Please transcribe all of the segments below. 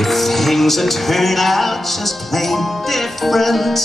If things had turned out just plain different,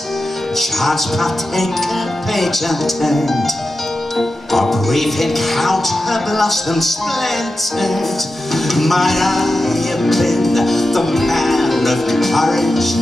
chance partake a page unturned. Our brief encounter blossomed splintered. Might I have been the man of courage,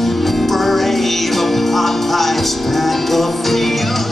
brave upon life's battlefield,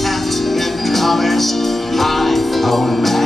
captain commerce, high oh, phone magnet,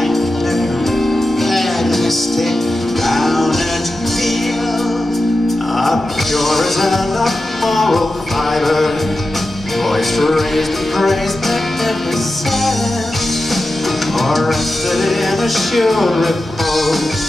assured repose,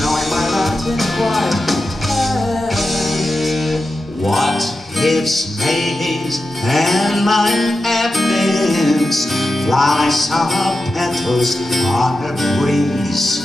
knowing my lot in quiet. What ifs, maybes, and my evidence fly summer petals on a breeze?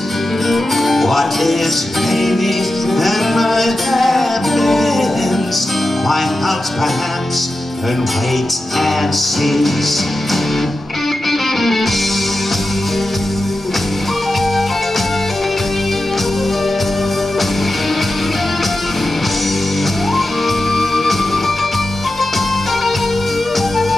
What ifs, maybes, and my evidence my heart perhaps and wait and seize?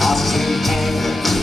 Tossing hair,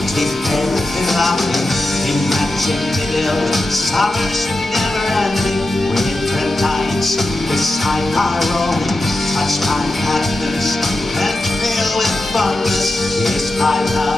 teeth bare and laughing, imagine middle, summers never ending, winter nights, beside my rolling, touch my happiness, and fill with fondness, kiss my love,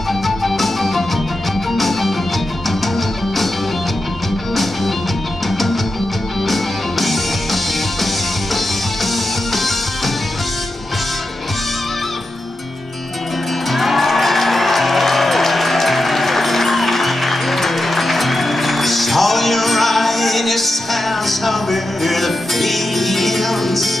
the fields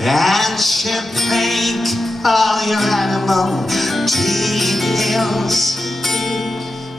and shipwreck all your animal details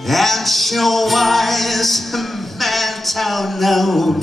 and your wise men don't know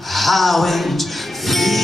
how it feels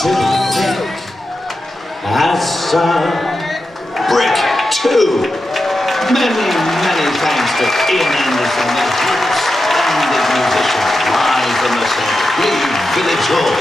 to think that's a brick too Many, to Ian Anderson, the splendid musician, live from the St. Village Hall.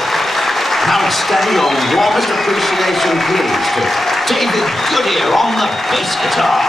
Now extend your warmest appreciation, please, to David Goodier on the bass guitar.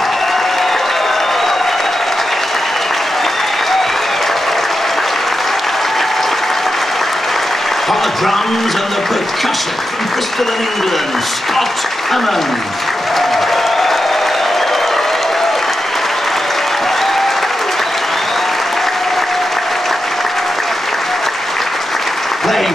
On the drums and the percussion from Bristol in England, Scott Hammond.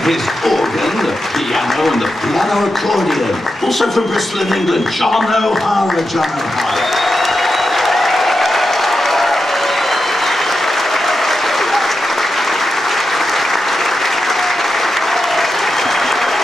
His organ, the piano and the piano accordion. Also from Bristol in England, John O'Hara, John O'Hara.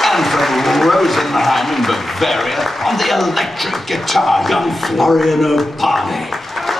And from Rosenheim in Bavaria, on the electric guitar, young Florian Opahle.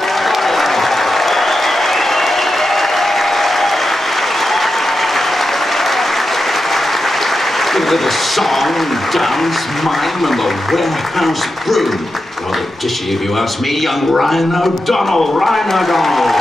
With a song, dance, mime, and the warehouse broom. Rather dishy if you ask me, young Ryan O'Donnell, Ryan O'Donnell.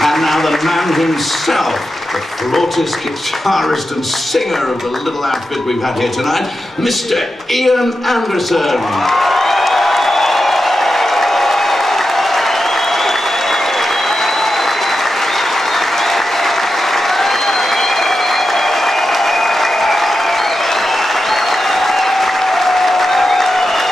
And now the man himself, the flautist, guitarist, and singer of the little outfit we've had here tonight, Mr. Ian Anderson.